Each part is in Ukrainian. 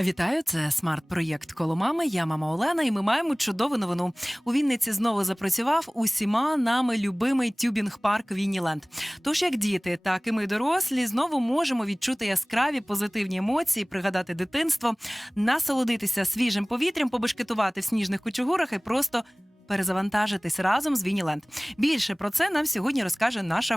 Вітаю, це смарт-проєкт коло мами. Я мама Олена, і ми маємо чудову новину. У Вінниці знову запрацював усіма нами любимий тюбінг-парк Вінніленд. Тож як діти, так і ми дорослі знову можемо відчути яскраві позитивні емоції, пригадати дитинство, насолодитися свіжим повітрям, побешкетувати в сніжних кучугурах і просто. Перезавантажитись разом з Вініленд. Більше про це нам сьогодні розкаже наша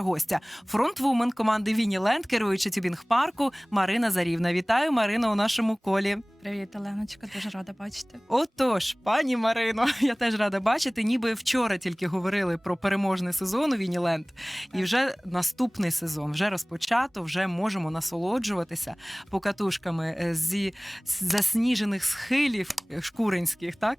гостя, фронтвумен команди Вініленд, керуюча тюбінг парку Марина Зарівна. Вітаю, Марина, у нашому колі. Привіт, Оленочка, дуже рада бачити. Отож, пані Марино, я теж рада бачити. Ніби вчора тільки говорили про переможний сезон у Вініленд, і вже наступний сезон вже розпочато. Вже можемо насолоджуватися покатушками е, зі засніжених схилів е, шкуринських. Так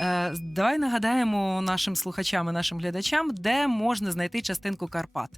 Е, давай нагадаємо нашим слухачам і нашим глядачам, де можна знайти частинку Карпат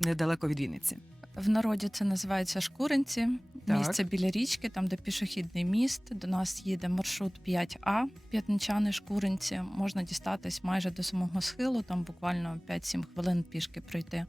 недалеко від Вінниці. В народі це називається Шкуринці, Так. місце біля річки, там де пішохідний міст. До нас їде маршрут 5А, п'ятничани Шкуринці. Можна дістатись майже до самого схилу, там буквально 5-7 хвилин пішки пройти.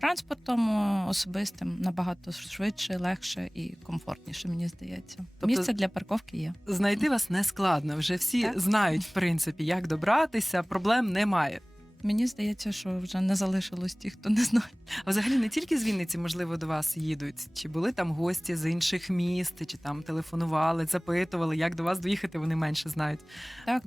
Транспортом е, особистим набагато швидше, легше і комфортніше, мені здається. Тобто- Місце для парковки є. Знайти вас не складно. Вже всі Так. знають, в принципі, як добратися. Проблем немає. Мені здається, що вже не залишилось тих, хто не знає. А взагалі не тільки з Вінниці, можливо, до вас їдуть. Чи були там гості з інших міст, чи там телефонували, запитували, як до вас доїхати, вони менше знають. Так,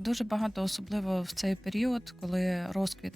дуже багато, особливо в цей період, коли розквіт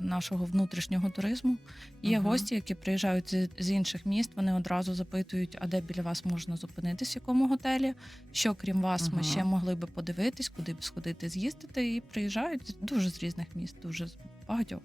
нашого внутрішнього туризму. Є Мгм. гості, які приїжджають з, інших міст. Вони одразу запитують, а де біля вас можна зупинитись, в якому готелі. Що крім вас, Мгм. ми ще могли би подивитись, куди б сходити, з'їздити. І приїжджають дуже з різних міст, дуже з багатьох.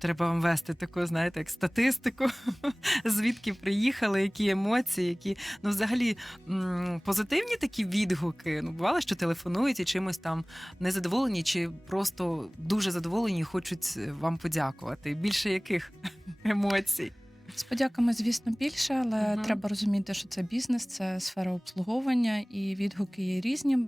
Треба вам вести таку, знаєте, як статистику, звідки приїхали, які емоції, які ну взагалі м, позитивні такі відгуки. Ну, бувало, що телефонують і чимось там незадоволені, чи просто дуже задоволені і хочуть вам подякувати. Більше яких емоцій? З подяками, звісно, більше, але Мгм. треба розуміти, що це бізнес, це сфера обслуговування, і відгуки є різні.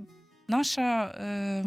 Наша, е,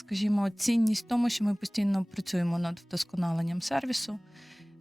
скажімо, цінність в тому, що ми постійно працюємо над вдосконаленням сервісу.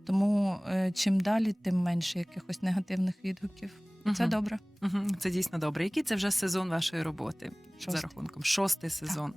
Тому е, чим далі, тим менше якихось негативних відгуків. Це Мгм. добре. Угу. Це дійсно добре. Який це вже сезон вашої роботи за рахунком? Шостий сезон.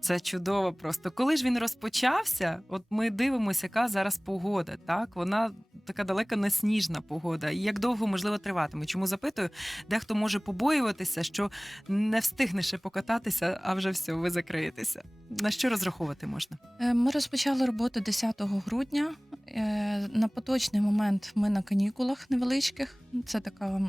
Це чудово просто. Коли ж він розпочався, от ми дивимося, яка зараз погода. Так, вона така далека не сніжна погода. І як довго можливо триватиме? Чому запитую? Дехто може побоюватися, що не встигне ще покататися, а вже все, ви закриєтеся. На що розраховувати можна? Е, Ми розпочали роботу 10 грудня. Е, На поточний момент ми на канікулах невеличких. Це така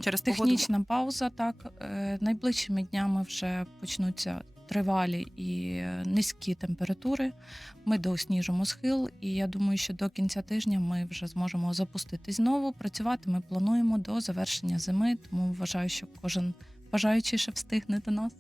Через технічна пауза. Так Е, найближчими днями вже почнуться тривалі і низькі температури. Ми доосніжимо схил, і я думаю, що до кінця тижня ми вже зможемо запустити знову. Працювати ми плануємо до завершення зими, тому вважаю, що кожен бажаючий ще встигне до нас.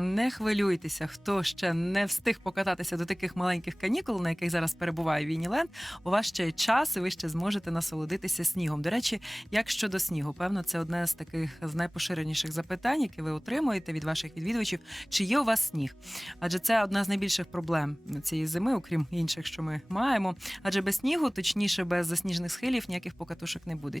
Не хвилюйтеся, хто ще не встиг покататися до таких маленьких канікул, на яких зараз перебуває Вінніленд. У вас ще є час, і ви ще зможете насолодитися снігом. До речі, як щодо снігу, певно, це одне з таких з найпоширеніших запитань, які ви отримуєте від ваших відвідувачів. Чи є у вас сніг? Адже це одна з найбільших проблем цієї зими, окрім інших, що ми маємо. Адже без снігу, точніше, без засніжених схилів, ніяких покатушок не буде.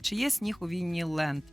Чи є сніг у Вінніленд?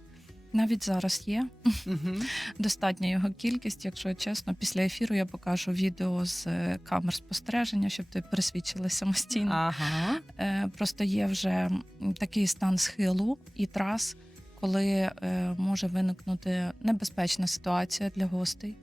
Навіть зараз є. Угу. достатня його кількість. Якщо чесно, після ефіру я покажу відео з е, камер спостереження, щоб ти пересвідчила самостійно. Ага. Е, Просто є вже такий стан схилу і трас, коли е, може виникнути небезпечна ситуація для гостей.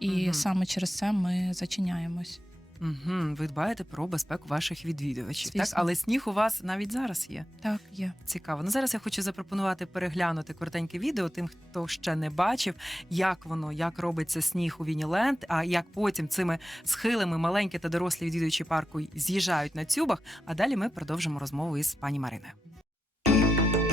І Мгм. саме через це ми зачиняємось. Угу, ви дбаєте про безпеку ваших відвідувачів. Так, але сніг у вас навіть зараз є. Так, є. Цікаво. Ну зараз я хочу запропонувати переглянути коротеньке відео тим, хто ще не бачив, як воно, як робиться сніг у Вініленд, а як потім цими схилами маленькі та дорослі відвідувачі парку з'їжджають на цюбах. А далі ми продовжимо розмову із пані Мариною.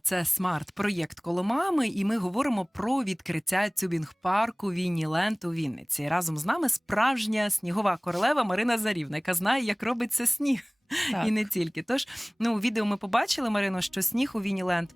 Це смарт-проєкт коло мами, і ми говоримо про відкриття цюбінг парку Вінніленд у Вінниці. Разом з нами справжня снігова королева Марина Зарівна, яка знає, як робиться сніг, Так. і не тільки. Тож, ну, у відео ми побачили, Марино, що сніг у Вінніленд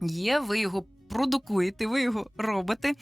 є. Ви його продукуєте, ви його робите.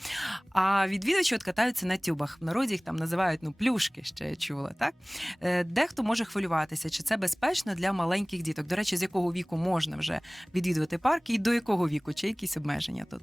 А відвідувачі от катаються на тюбах. В народі їх там називають ну плюшки, ще я чула. Так Е, дехто може хвилюватися, чи це безпечно для маленьких діток. До речі, з якого віку можна вже відвідувати парк, і до якого віку, чи якісь обмеження тут?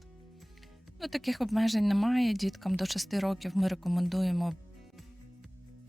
Ну, таких обмежень немає. Діткам до 6 років ми рекомендуємо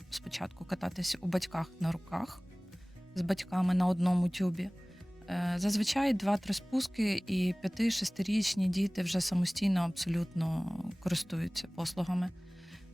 спочатку кататися у батьках на руках з батьками на одному тюбі. Е, Зазвичай 2-3 спуски, і 5-6-річні діти вже самостійно абсолютно користуються послугами.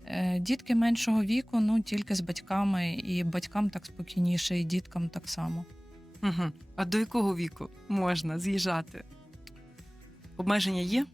Е, Дітки меншого віку, ну тільки з батьками, і батькам так спокійніше, і діткам так само. Угу. А до якого віку можна з'їжджати? Обмеження є?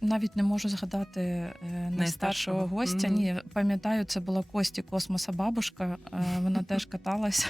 Навіть не можу згадати е, найстаршого гостя. Ні, пам'ятаю, це була Кості Космоса бабушка. е, Вона теж каталась.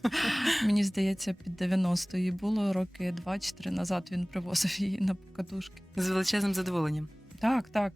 Мені здається, під 90 їй було роки 2-4 назад. Він привозив її на покатушки. З величезним задоволенням. Так, так.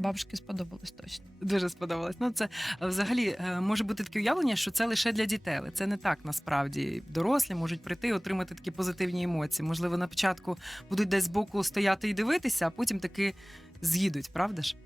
Бабушці сподобалось точно. Дуже сподобалось. Ну, це е, взагалі е, може бути таке уявлення, що це лише для дітей, але це не так насправді. Дорослі можуть прийти і отримати такі позитивні емоції. Можливо, на початку будуть десь збоку стояти і дивитися, а потім таки з'їдуть, правда ж?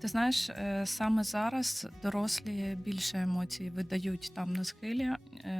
Ти знаєш, е, саме зараз дорослі більше емоцій видають там на схилі,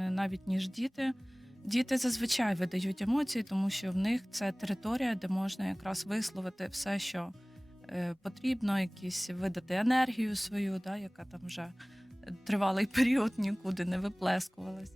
навіть ніж діти. Діти зазвичай видають емоції, тому що в них це територія, де можна якраз висловити все, що потрібно, якісь видати енергію свою, да, яка там вже тривалий період нікуди не виплескувалась.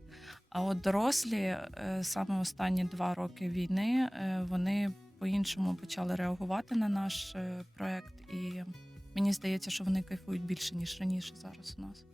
А от дорослі, е, саме останні два роки війни, е, вони по-іншому почали реагувати на наш е, проект і. Мені здається, що вони кайфують більше ніж раніше зараз у нас.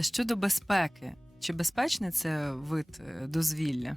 Щодо безпеки, чи безпечний це вид е, дозвілля?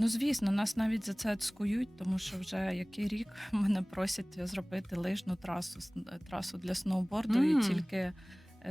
Ну звісно, нас навіть за це цькують, тому що вже який рік мене просять зробити лижну трасу с- трасу для сноуборду, Мгм. і тільки е,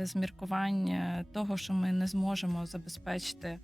з міркування того, що ми не зможемо забезпечити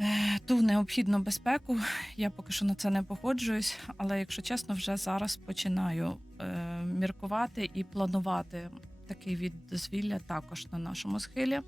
е, ту необхідну безпеку. Я поки що на це не погоджуюсь, але якщо чесно, вже зараз починаю е, міркувати і планувати такий від дозвілля також на нашому схилі.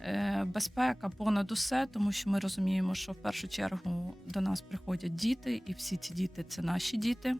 Е, Безпека понад усе, тому що ми розуміємо, що в першу чергу до нас приходять діти, і всі ці діти це наші діти.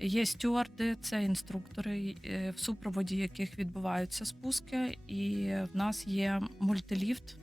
Є стюарди, це інструктори, е, в супроводі яких відбуваються спуски, і в нас є мультиліфт,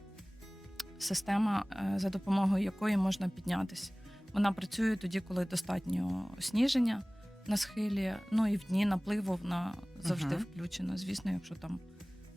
система, е, за допомогою якої можна піднятися. Вона працює тоді, коли достатньо сніження на схилі. Ну і в дні напливу вона завжди Мгм. включена, звісно, якщо там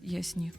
є сніг.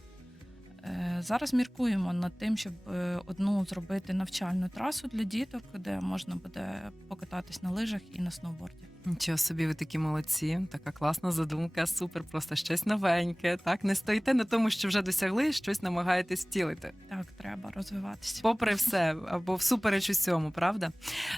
Е, Зараз міркуємо над тим, щоб е, одну зробити навчальну трасу для діток, де можна буде покататись на лижах і на сноуборді. Нічого собі, ви такі молодці, така класна задумка, супер, просто щось новеньке. Так, не стоїте на тому, що вже досягли, щось намагаєтесь втілити. Так, треба розвиватися. Попри все, або всупереч усьому, правда?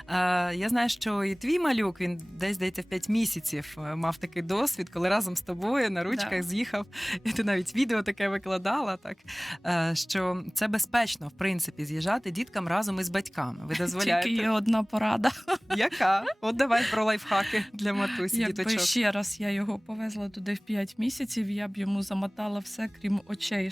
Е, я знаю, що і твій малюк він десь здається в 5 місяців е, мав такий досвід, коли разом з тобою на ручках Да. з'їхав, і ти навіть відео таке викладала. Так е, що це безпечно, в принципі, з'їжджати діткам разом із батьками. Ви дозволяєте? Тільки є одна порада. Яка? От давай про лайфхаки для матусі Якби діточок. ще раз я його повезла туди в 5 місяців, я б йому замотала все, крім очей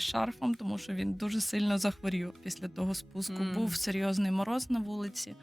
шарфом, тому що він дуже сильно захворів після того спуску. Мгм. Був серйозний мороз на вулиці,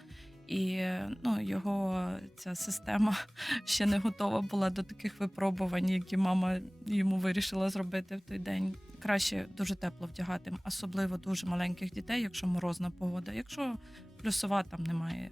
і ну, його ця система ще не готова була до таких випробувань, які мама йому вирішила зробити в той день. Краще дуже тепло вдягати, особливо дуже маленьких дітей, якщо морозна погода. Якщо плюсова, там немає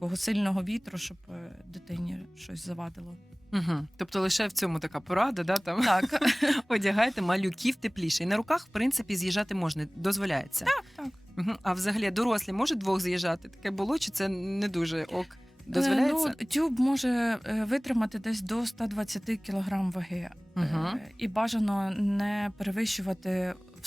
такого сильного вітру, щоб е, дитині щось завадило. Угу. Тобто лише в цьому така порада, да, там Так, одягайте малюків тепліше. І на руках, в принципі, з'їжджати можна, дозволяється. так, так. Угу. А взагалі дорослі можуть двох з'їжджати? Таке було, чи це не дуже ок? Дозволяється? Е, Ну, тюб може е, витримати десь до 120 кг ваги. Угу. І бажано не перевищувати в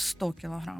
100 кг.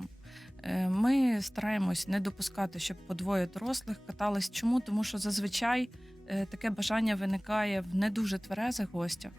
Е, Ми стараємось не допускати, щоб по двоє дорослих катались. Чому? Тому що зазвичай е, таке бажання виникає в не дуже тверезих гостях.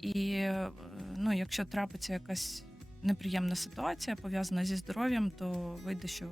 І е, ну, якщо трапиться якась неприємна ситуація пов'язана зі здоров'ям, то вийде, що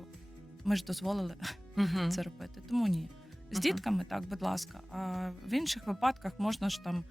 ми ж дозволили Угу. це робити. Тому ні. З Мгм. дітками, так, будь ласка. А в інших випадках можна ж там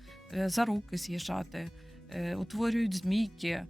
за руки з'їжджати, утворюють змійки.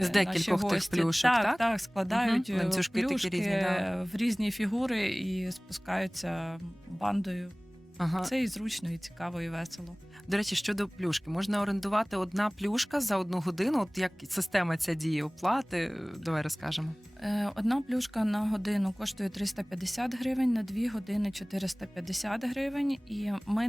Е, З декількох наші тих гості. плюшок, так? так? Так, складають е, Ланцюжки такі різні, да. в різні фігури і спускаються бандою. Ага. Це і зручно, і цікаво, і весело. До речі, щодо плюшки, можна орендувати одна плюшка за одну годину. От як система ця діє оплати? Давай розкажемо. Е, Одна плюшка на годину коштує 350 гривень, на дві години 450 гривень. І ми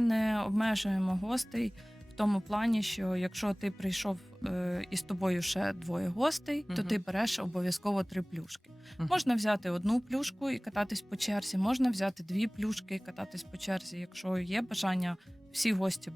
не обмежуємо гостей в тому плані, що якщо ти прийшов е, і з тобою ще двоє гостей, то ти береш обов'язково три плюшки. Можна взяти одну плюшку і кататись по черзі, можна взяти дві плюшки і кататись по черзі. Якщо є бажання, всі гості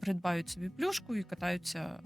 придбають собі плюшку і катаються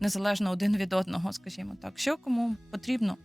незалежно один від одного, скажімо так. Що кому потрібно,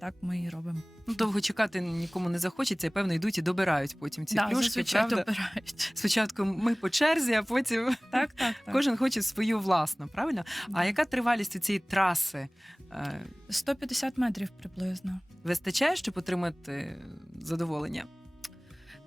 так ми і робимо. Ну, довго чекати нікому не захочеться, і певно йдуть і добирають потім ці да, плюшки. Правда? добирають. Спочатку ми по черзі, а потім Так, так, так. кожен хоче свою власну, правильно? Да. А яка тривалість у цієї траси? Е, 150 метрів приблизно. Вистачає, щоб отримати задоволення?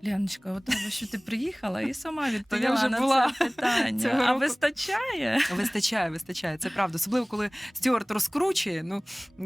Леночка, от того, що ти приїхала і сама відповіла вже на була це питання. цього А року. вистачає? Вистачає, вистачає. Це правда. Особливо, коли Стюарт розкручує. Ну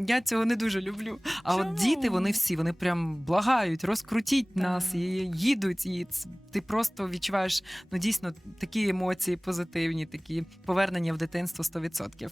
я цього не дуже люблю. А от діти, вони всі вони прям благають, розкрутіть Так. нас і їдуть. І ти просто відчуваєш ну дійсно такі емоції позитивні, такі повернення в дитинство 100%.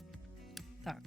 Так.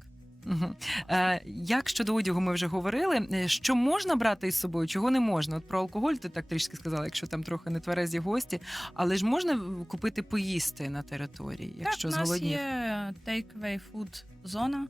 Угу. Е, як щодо одягу, ми вже говорили. Е, Що можна брати із собою, чого не можна? От про алкоголь ти так трішки сказала, якщо там трохи не тверезі гості, але ж можна купити поїсти на території, якщо так, у нас є take-away food зона,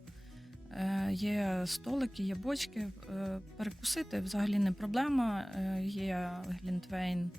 е, є столики, є бочки. е, Перекусити взагалі не проблема. Е, Є глінтвейн,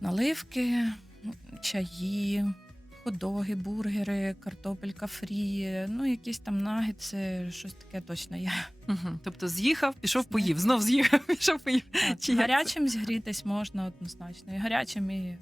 наливки, чаї, ходоги, бургери, картопелька фрі, ну якісь там нагетси, щось таке точно є. Угу. Тобто з'їхав, пішов, поїв, знов з'їхав, пішов, поїв. Так, Чи як гарячим зігрітись можна однозначно. І гарячим, і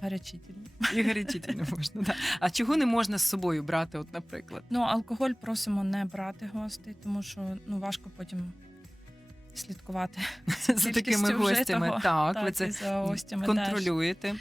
гарячительним. І гарячити не можна. Да. А чого не можна з собою брати, от, наприклад? Ну, алкоголь просимо не брати гостей, тому що ну важко потім слідкувати За такими гостями. Так, ви це за гостями теж. контролюєте.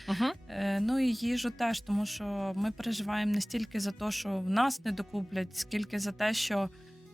Е, Ну і їжу теж, тому що ми переживаємо не стільки за те, що в нас не докуплять, скільки за те, що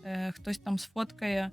е, хтось там сфоткає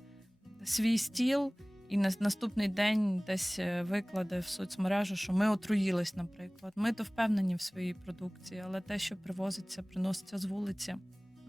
свій стіл. І на наступний день десь е, викладе в соцмережу, що ми отруїлись, наприклад. Ми то впевнені в своїй продукції, але те, що привозиться, приноситься з вулиці,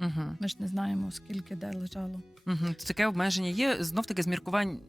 Угу. ми ж не знаємо, скільки де лежало. Угу. Таке обмеження є знов таки з міркувань.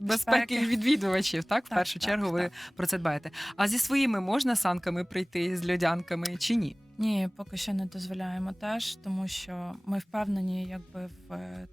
Безпеки Безпеки. відвідувачів, так? В Так, першу так, чергу ви так. про це дбаєте. А зі своїми можна санками прийти з льодянками чи ні? Ні, поки що не дозволяємо теж, тому що ми впевнені, якби в е,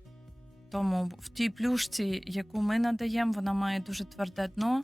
тому в тій плюшці, яку ми надаємо, вона має дуже тверде дно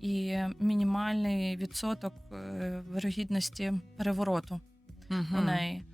і мінімальний відсоток е, вирогідності перевороту у Угу. неї.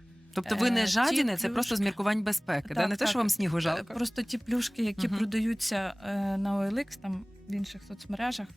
Тобто ви Е, не ті жадіни, це просто з міркувань безпеки. да? Так, Не те, що вам снігу Е, жалко. Просто ті плюшки, які Мгм. продаються е, на OLX, там в інших соцмережах,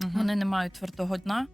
Мгм. вони не мають твердого дна.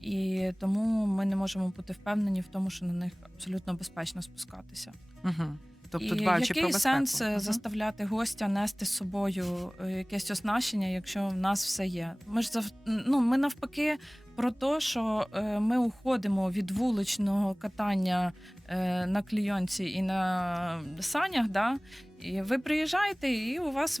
І тому ми не можемо бути впевнені в тому, що на них абсолютно безпечно спускатися. Мгм. Тобто і який про сенс Мгм. заставляти гостя нести з собою якесь оснащення, якщо в нас все є? Ми ж ну, ми навпаки про те, що е, ми уходимо від вуличного катання е, на клійонці і на санях. Да? І ви приїжджаєте, і у вас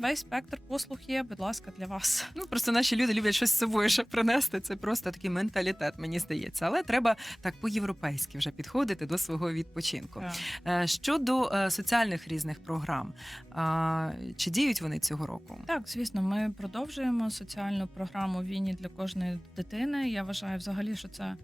весь спектр послуг є. Будь ласка, для вас. Ну просто наші люди люблять щось з собою ще принести. Це просто такий менталітет, мені здається. Але треба так по-європейськи вже підходити до свого відпочинку. Е, Щодо соціальних різних програм, чи діють вони цього року? Так, звісно, ми продовжуємо соціальну програму Війні для кожної дитини. Я вважаю, взагалі, що це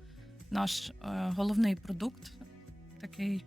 наш е, головний продукт, такий,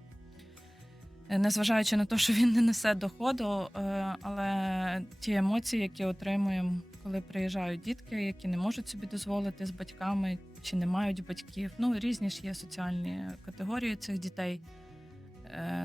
е, незважаючи на те, що він не несе доходу, е, але ті емоції, які отримуємо, коли приїжджають дітки, які не можуть собі дозволити з батьками чи не мають батьків. Ну, різні ж є соціальні категорії цих дітей.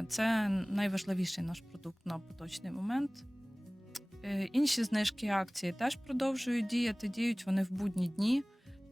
Це найважливіший наш продукт на поточний момент. Інші знижки акції теж продовжують діяти. Діють вони в будні дні.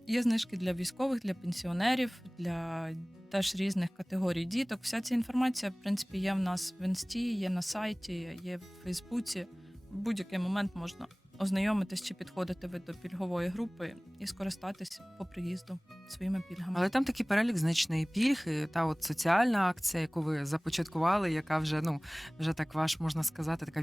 Є знижки для військових, для пенсіонерів, для теж різних категорій діток. Вся ця інформація, в принципі, є в нас в інсті, є на сайті, є в Фейсбуці. В будь-який момент можна ознайомитись, чи підходите ви до пільгової групи, і скористатись по приїзду своїми пільгами. Але там такий перелік значний пільг, і та от соціальна акція, яку ви започаткували, яка вже ну вже так ваш можна сказати, така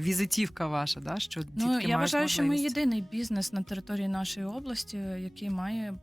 візитівка ваша, да що Ну, дітки я мають вважаю, що ми можливість. єдиний бізнес на території нашої області, який має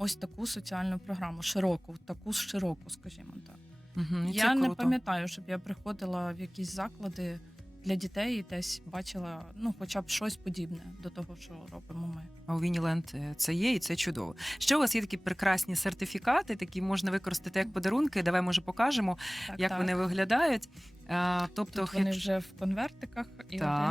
ось таку соціальну програму, широку, таку широку, скажімо так. Це я не пам'ятаю, щоб я приходила в якісь заклади для дітей і десь бачила ну, хоча б щось подібне до того, що робимо ми. А у Вініленд е, це є, і це чудово. Ще у вас є такі прекрасні сертифікати, які можна використати як подарунки. Давай може покажемо, Так, як так. вони виглядають. А, тобто, Тут вони вже в конвертиках, і Так.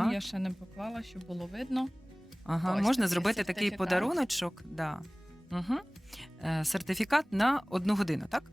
один я ще не поклала, щоб було видно. Ага, Ось можна такий зробити такий подаруночок. Да. Угу. Е, сертифікат на одну годину, так?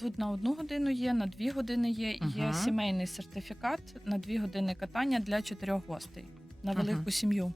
Тут на одну годину є, на дві години є. і Є Ага. сімейний сертифікат на дві години катання для чотирьох гостей на Ага. велику сім'ю.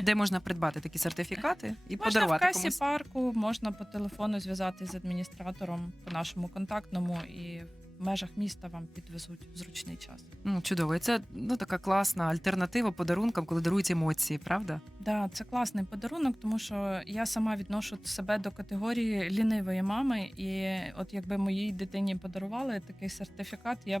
Де можна придбати такі сертифікати і Можна подарувати в касі комусь. парку, можна по телефону зв'язатися з адміністратором по нашому контактному і в межах міста вам підвезуть в зручний час. Ну, чудово. І це ну, така класна альтернатива подарункам, коли дарують емоції, правда? Да, це класний подарунок, тому що я сама відношу себе до категорії лінивої мами, і от якби моїй дитині подарували такий сертифікат, я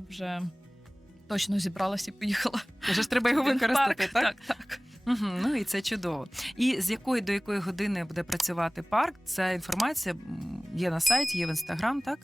б вже точно зібралась і поїхала. Вже ж треба його в парк. використати, так? Так, так. Угу, ну і це чудово. І з якої до якої години буде працювати парк? Ця інформація є на сайті, є в інстаграм, так?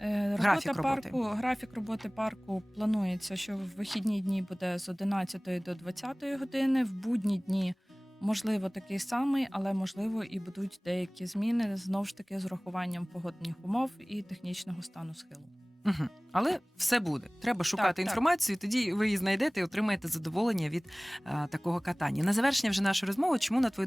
Е, Графік робота роботи. парку, графік роботи парку планується, що в вихідні дні буде з 11 до 20 години, в будні дні. Можливо, такий самий, але можливо і будуть деякі зміни знову ж таки з урахуванням погодних умов і технічного стану схилу. Угу. Але все буде. Треба шукати так. інформацію, тоді ви її знайдете і отримаєте задоволення від а, такого катання. На завершення вже нашої розмови, чому, на твою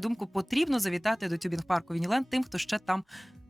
думку, потрібно завітати до тюбінг парку Вініленд тим, хто ще там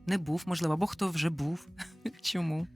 не був, можливо, або хто вже був. Чому?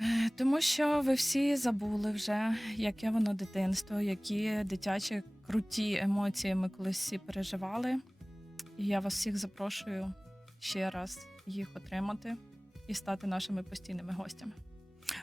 Е, Тому що ви всі забули вже, яке воно дитинство, які дитячі круті емоції ми колись всі переживали. І я вас всіх запрошую ще раз їх отримати і стати нашими постійними гостями.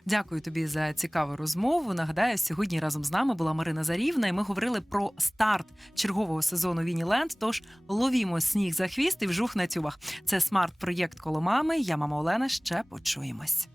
Дякую тобі за цікаву розмову. Нагадаю, сьогодні разом з нами була Марина Зарівна, і ми говорили про старт чергового сезону Вініленд. Тож ловімо сніг за хвіст і вжух на тюбах. Це смарт-проєкт коло мами. Я мама Олена. Ще почуємось.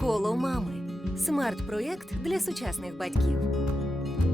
Коло мами смарт-проєкт для сучасних батьків.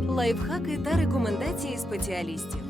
Лайфхаки та рекомендації спеціалістів.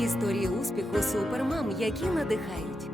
Історії успіху супермам, які надихають.